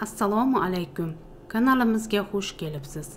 assalomu alaykum. Kanalimizga xush kelibsiz.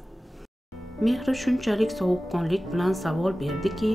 Mehri shunchalik sovuqqonlik bilan savol berdiki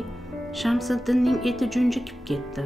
shamsiddinning eti junjikib ketdi.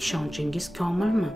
Ishonchingiz komilmi?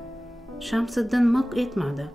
Shamsiddin miq etmadi.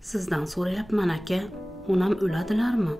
Sizdan so'rayapman aka onam o'ladilarmi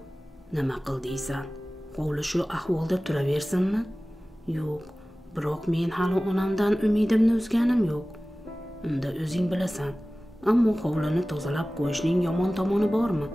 nima qildiysan hovli shu ahvolda turaversinmi? Yo'q biroq men hali onamdan umidimni uzganim yo'q. Unda o'zing bilasan ammo hovlini tozalab qo'yishning yomon tomoni bormi?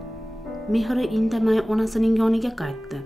Mehri indamay onasining yoniga qaytdi.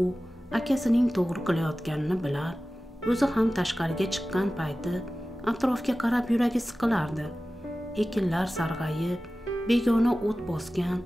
U akasining to'g'ri qilayotganini bilar o'zi ham tashqariga chiqqan payti atrofga qarab yuragi siqilardi. Ekinlar sarg'ayib begona o't bosgan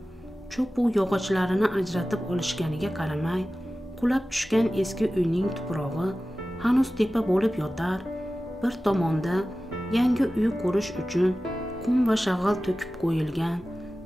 cho'pu yog'ochlarini ajratib olishganiga qaramay qulab tushgan eski uyning tuprog'i hanuz tepa bo'lib yotar bir tomonda yangi uy qurish uchun qum va shag'al to'kib qo'yilgan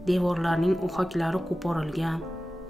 devorlarning ohaklari qo'porilgan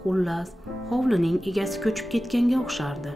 xullas hovlining egasi ko'chib ketganga o'xshardi.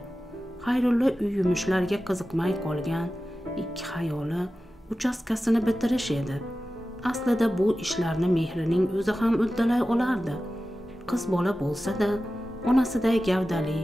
Xayrulla uy yumushlarga qiziqmay qolgan ikki xayoli uchastkasini bitirish edi. Aslida bu ishlarni mehrining o'zi ham uddalay olardi. Qiz bola bo'lsa-da onasiday gavdali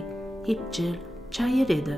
epchil chayir edi.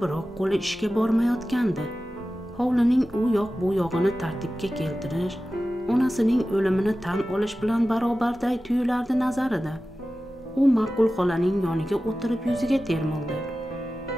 Biroq qo'li ishga bormayotgandi. Hovlining u yoq bu yog'ini tartibga keltirish onasining o'limini tan olish bilan barobarday tuyulardi nazarida. U ma'qul xolaning yoniga o'tirib yuziga termildi.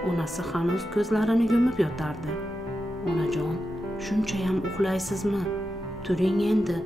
Onasi hanuz ko'zlarini yumib yotardi. Onajon shunchayam uxlaysizmi? Turing endi.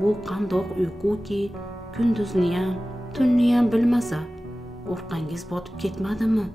Bu qandoq uyquki kunduzniyam tunniyam bilmasa orqangiz botib ketmadimi?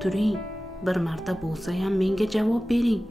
Turing bir marta bo'lsayam menga javob bering.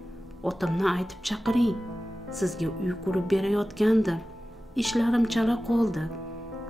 Otimni aytib chaqiring. Sizga uy qurib berayotgandim. Ishlarim chala qoldi.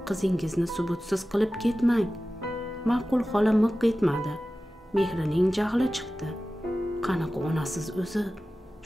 Qizingizni subutsiz qilib ketmang. Ma'qul xola miq etmadi. Mehrining jahli chiqdi. Qanaqa onasiz o'zi?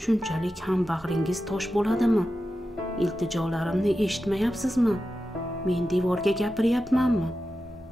Shunchalik ham bag'ringiz tosh bo'ladimi? Iltijolarimni eshitmayapsizmi? Men devorga gapiryapmanmi?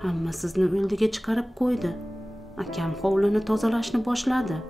Hamma sizni o'ldiga chiqarib qo'ydi. Akam hovlini tozalashni boshladi.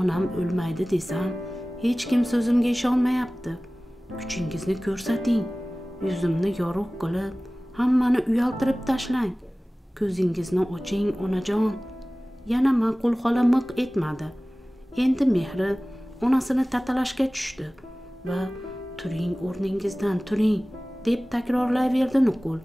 Onam o'lmaydi desam hech kim so'zimga ishonmayapti. Kuchingizni ko'rsating yuzimni yorug' qilib hammani uyaltirib tashlang. Ko'zingizni oching onajon. Yana ma'qul xola miq etmadi. Endi mehri onasini tatalashga tushdi va turing o'rningizdan turing deb takrorlayverdi nuqul.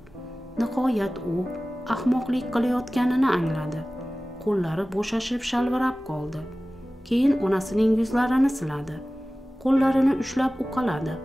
Nihoyat u ahmoqlik qilayotganini angladi. Qo'llari bo'shashib shalvirab qoldi. Keyin onasining yuzlarini siladi qo'llarini ushlab uqaladi.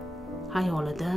Xayolida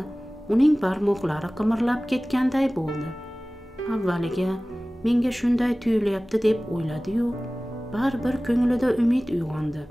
uning barmoqlari qimirlab ketganday bo'ldi. Avvaliga menga shunday tuyulyapti deb o'yladiyu baribir ko'nglida umid uyg'ondi.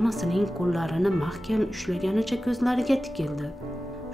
Onasining qo'llarini mahkam ushlaganicha ko'zlariga tikildi.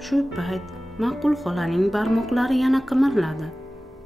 Shu payt ma'qul xolaning barmoqlari yana qimirladi.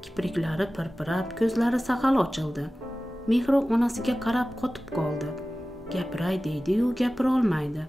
Kipriklari pirpirab ko'zlari sahal ochildi. Mehri onasiga qarab qotib qoldi. Gapiray deydiyu gapirolmaydi.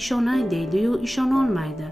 Ishonay deydiyu ishonolmaydi.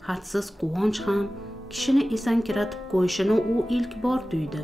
Hadsiz quvonch ham kishini esankiratib qo'yishini u ilk bor tuydi.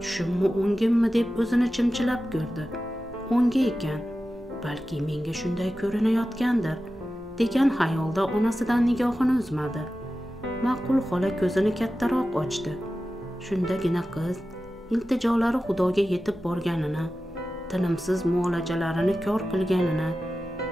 Tushimmi o'ngimmi deb o'zini chimchilab ko'rdi. O'ngi ekan balki menga shunday ko'rinayotgandir degan xayolda onasidan nigohini uzmadi. Ma'qul xola ko'zini kattaroq ochdi. Shundagina qiz iltijolari xudoga yetib borganini tinimsiz muolajalarini kor qilganini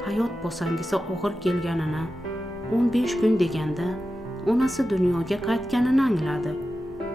hayot bosangisi og'ir kelganini o'n besh kun deganda onasi dunyoga qaytganini angladi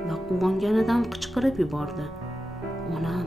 va quvonganidan qichqirib yubordi. Onam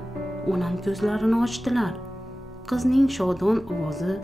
onam ko'zlarini ochdilar. Qizning shodon ovozi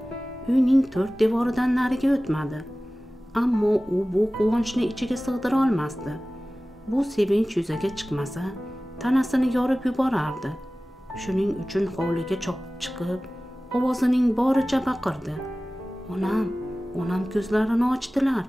uyning to'rt devoridan nariga o'tmadi. Ammo u bu quvonchni ichiga sig'dira olmasdi. Bu sevinch yuzaga chiqmasa tanasini yorib yuborardi. Shuning uchun hovliga chopib chiqib ovozining boricha baqirdi. Onam onam ko'zlarini ochdilar.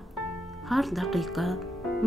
Har daqiqa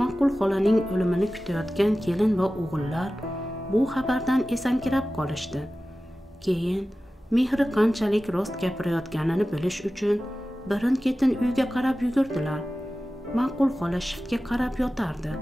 ma'qul xolaning o'limini kutayotgan kelin va o'g'illar bu xabardan esankirab qolishdi. Keyin mehri qanchalik rost gapirayotganini bilish uchun birin ketin uyga qarab yugurdilar. Ma'qul xola shiftga qarab yotardi.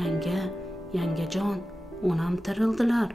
Yanga yangajon onam tirildilar.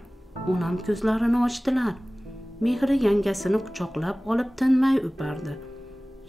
Onam ko'zlarini ochdilar. Mehri yangasini quchoqlab olib tinmay o'pardi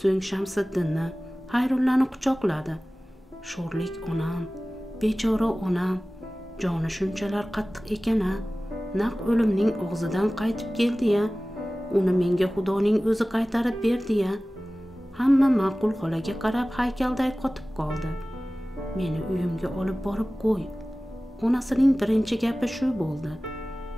so'ng shamsiddinni xayrullani quchoqladi. Sho'rlik onam bechora onam joni shunchalar qattiq ekan a naq o'limning og'zidan qaytib keldi ya uni menga xudoning o'zi qaytarib berdi ya hamma ma'qul xolaga qarab haykalday qotib qoldi. Meni uyimga olib borib qo'y. Onasining birinchi gapi shu bo'ldi.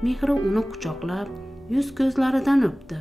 Mehri uni quchoqlab yuz ko'zlaridan o'pdi.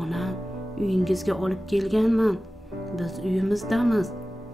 Ona uyingizga olib kelganman. Biz uyimizdamiz.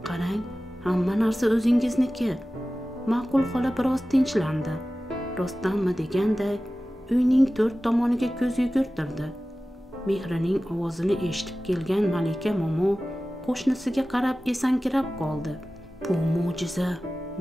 Qarang hamma narsa o'zingizniki. Ma'qul xola biroz tinchlandi. Rostdanmi deganday uyning to'rt tomoniga ko'z yugurtirdi. Mehrining ovozini eshitib kelgan malika momo qo'shnisiga qarab esankirab qoldi. Bu mo'jiza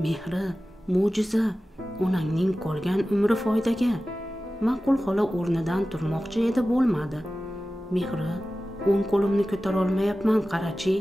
mehri mo'jiza. Onangning qolgan umri foydaga. Ma'qul xola o'rnidan turmoqchi edi bo'lmadi. Mehri o'ng qo'limni ko'tarolmayapman qarachi.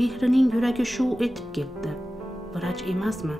Mehrining yuragi shuv etib ketdi. Vrach emasmi?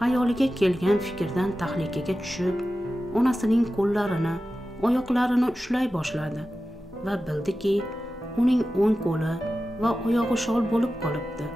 Xayoliga kelgan fikrdan tahlikaga tushib onasining qo'llarini oyoqlarini ushlay boshladi va bildiki uning o'ng qo'li va oyog'i shol bo'lib qolibdi.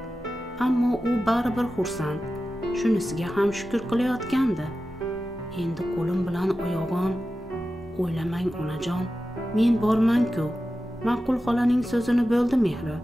Ammo u baribir xursand shunisiga ham shukur qilayotgandi. Endi qo'lim bilan oyog'im o'ylamang onajon men borman-ku. Ma'qul xolaning so'zini bo'ldi mehri.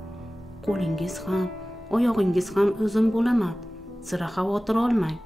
Qo'lingiz ham oyog'ingiz ham o'zim bo'laman. Sira xavotir olmang.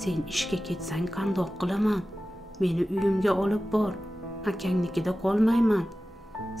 Sen ishga ketsang qandoq qilaman? Meni uyimga olib bor. Akangnikida qolmayman.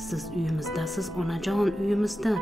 Siz uyimizdasiz onajon uyimizda.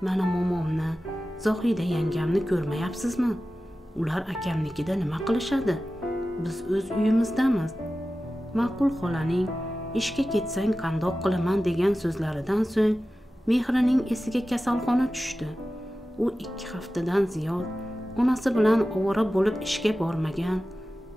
Mana momomni zohida yangamni ko'rmayapsizmi? Ular akamnikida nima qilishadi? Biz o'z uyimizdamiz. Ma'qul xolaning ishga ketsang qandoq qilaman degan so'zlaridan so'ng mehrining esiga kasalxona tushdi. U ikki haftadan ziyod onasi bilan ovora bo'lib ishga bormagan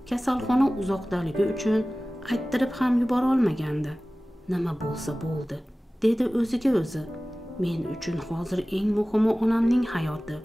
kasalxona uzoqdaligi uchun ayttirib ham yuborolmagandi nima bo'lsa bo'ldi dedi o'ziga o'zi. Men uchun hozir eng muhimi onamning hayoti.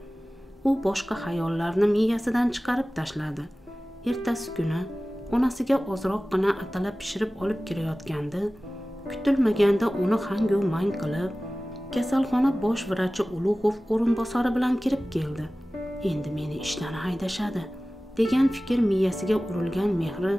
U boshqa xayollarni miyasidan chiqarib tashladi. Ertasi kuni onasiga ozroqgina atalab pishirib olib kelayotganda kutilmaganda uni hangu mang qilib kasalxona bosh vrachi ulug'ov o'rinbosari bilan kirib keldi. Endi meni ishdan haydashadi degan fikr miyasiga urilgan mehri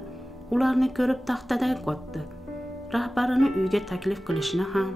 ularni ko'rib taxtaday qotdi. Rahbarini uyga taklif qilishni ham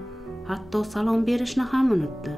hatto salom berishni ham unutdi.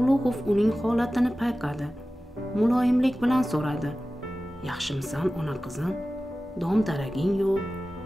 Ulug'ov uning holatini payqadi muloyimlik bilan so'radi. Yaxshimisan ona qizim. Dom daraging yo'q.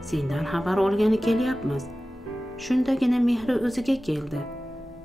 Sendan xabar olgani kelyapmiz. Shundagina mehri o'ziga keldi.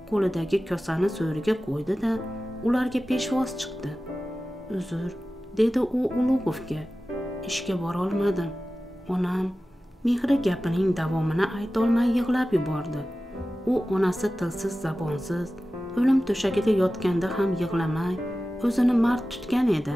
Qo'lidagi kosani so'riga qo'ydi da ularga peshvoz chiqdi. Uzr dedi u ulug'ovga. Ishga borolmadim onam mehri gapining davomini aytolmay yig'lab yubordi. U onasi tilsiz zabonsiz o'lim to'shagida yotganda ham yig'lamay o'zini mard tutgan edi.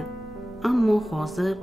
Ammo hozir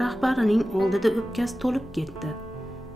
rahbarining oldida o'pkasi to'lib ketdi.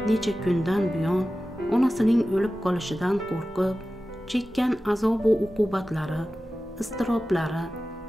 Necha kundan buyon onasining o'lib qolishidan qo'rqib chekkan azobu uqubatlari iztiroblari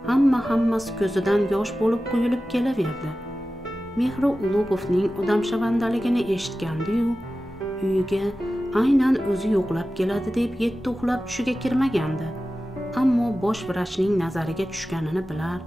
hamma hammasi ko'zidan yosh bo'lib quyilib kelaverdi. Mehri ulug'ovning odamshavandaligini eshitgandiyu uyiga aynan o'zi yo'qlab keladi deb yetti uxlab tushiga kirmagandi. Ammo bosh vrachning nazariga tushganini bilar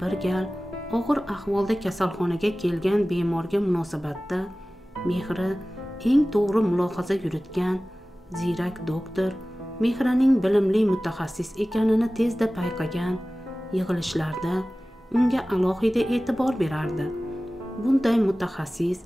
bir gal og'ir ahvolda kasalxonaga kelgan bemorga munosabatda mehri eng to'g'ri mulohaza yuritgan ziyrak doktor mehraning bilimli mutaxassis ekanini tezda payqagan yig'ilishlarda unga alohida e'tibor berardi. Bunday mutaxassis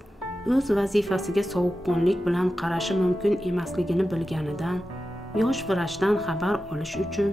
o'z vazifasiga sovuqqonlik bilan qarashi mumkin emasligini bilganidan yosh vrachdan xabar olish uchun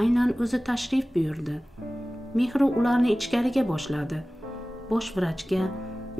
aynan o'zi tashrif buyurdi. Mehri ularni ichkariga boshladi. Bosh vrachga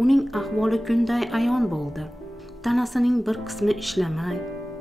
uning ahvoli kunday ayon bo'ldi. Tanasining bir qismi ishlamay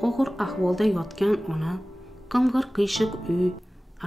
og'ir ahvolda yotgan ona qing'ir qiyshiq uy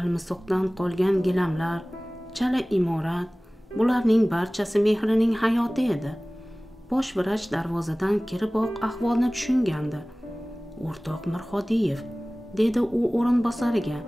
almisoqdan qolgan gilamlar chala imorat bularning barchasi mehrining hayoti edi. Bosh vrach darvozadan kiriboq ahvolni tushungandi. O'rtoq mirhodiyev dedi u o'rinbosariga.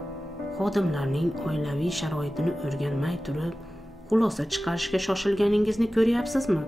Xodimlarning oilaviy sharoitini o'rganmay turib xulosa chiqarishga shoshilganingizni ko'ryapsizmi?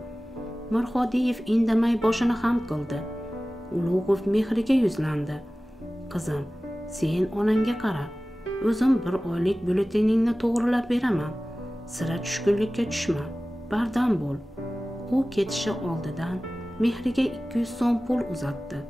Mirhodiyev indamay boshini xam qildi. Ulug'ov mehriga yuzlandi. Qizim sen onangga qara. O'zim bir oylik byulleteningni to'g'rilab beraman. Sira tushkunlikka tushma. Bardam bo'l. U ketishi oldidan mehriga 200 so'm pul uzatdi.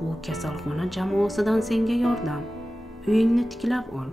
Bu kasalxona jamoasidan senga yordam. Uyingni tiklab ol.